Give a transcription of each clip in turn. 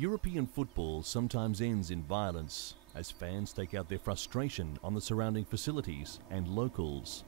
European football sometimes ends in violence as fans take out their frustration on the surrounding facilities and locals.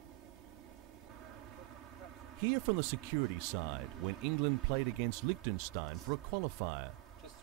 Hear from the security side when England played against Liechtenstein for a qualifier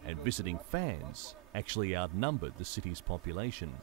and visiting fans actually outnumbered the city's population.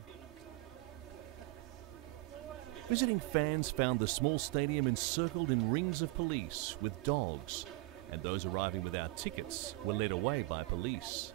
Visiting fans found the small stadium encircled in rings of police with dogs, and those arriving without tickets were led away by police.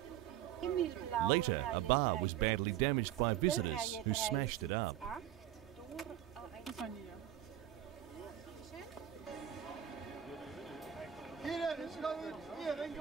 Later, a bar was badly damaged by visitors who smashed it up.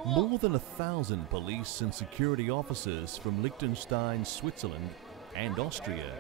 More than a thousand police and security officers from Liechtenstein, Switzerland, and Austria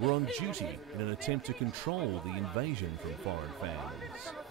were on duty in an attempt to control the invasion from foreign fans.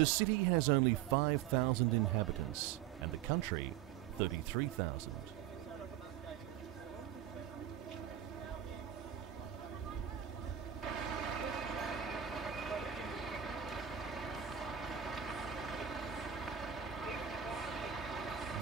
The city has only 5,000 inhabitants and the country 33,000.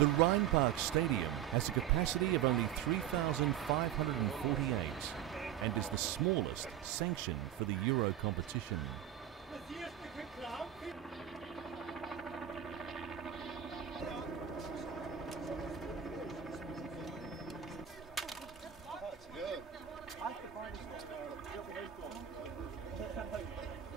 The Rheinpark Stadium has a capacity of only 3,548 and is the smallest sanctioned for the Euro competition.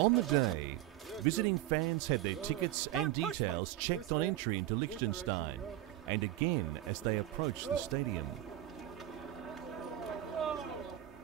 On the day, visiting fans had their tickets and details checked on entry into Liechtenstein and again as they approached the stadium.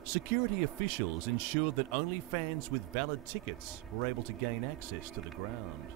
Security officials ensured that only fans with valid tickets were able to gain access to the ground.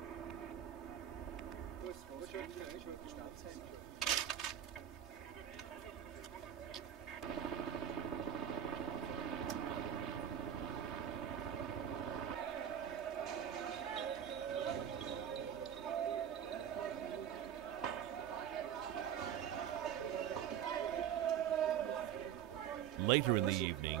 Later in the evening,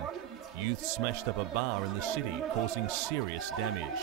youth smashed up a bar in the city, causing serious damage.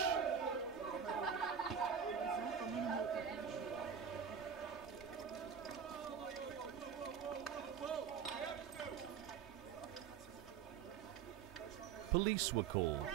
Police were called,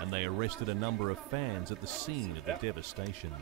and they arrested a number of fans at the scene of the devastation.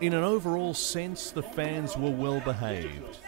In an overall sense, the fans were well behaved,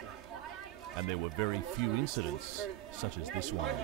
and there were very few incidents such as this one.